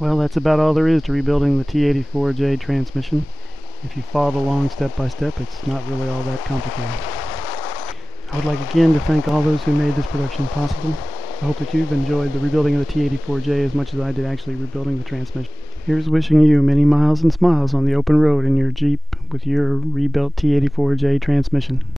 Well, that's about all there is to rebuilding the T84J transmission. If you follow along step by step, it's not really all that complicated. I would like again to thank all those who made this production possible. I hope that you've enjoyed the rebuilding of the T84J as much as I did actually rebuilding the transmission. Here's wishing you many miles and smiles on the open road in your Jeep with your rebuilt T84J transmission.